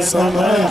صباح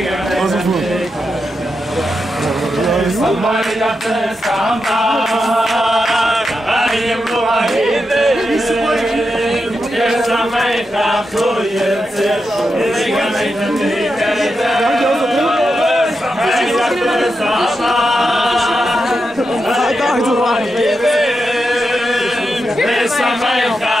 سمعت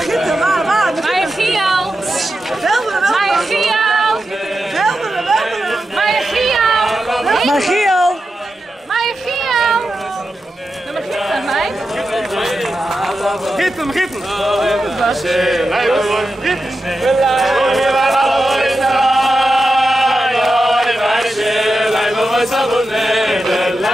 Gieten, waar, waar? Maya Giel! Welderen, welderen. Giel! Welderen, welderen. Maya Giel! Maar Giel. Maya Giel! Noem maar Giel, mij.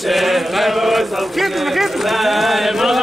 Der lebewe so, kintle kintle, der lebewe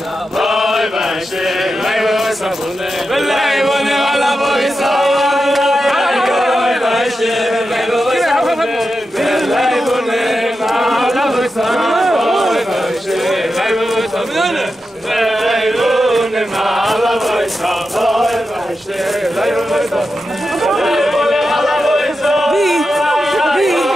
so,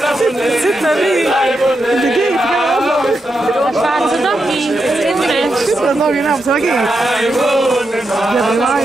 Zit wie? In de gate. Dat waren ze dan niet. Zit er nog in Amsterdam? Ja, waar?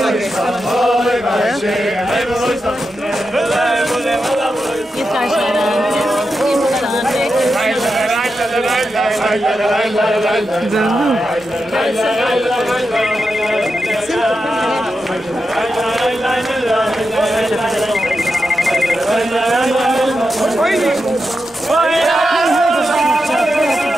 Je thuis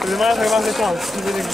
Primero vas de pan, si te digo.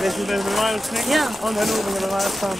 Desde el primero el snack, onda nube, me lo vas a pan.